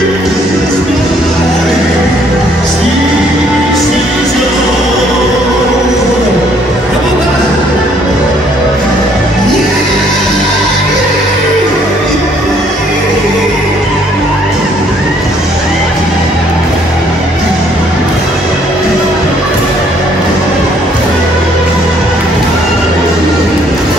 you.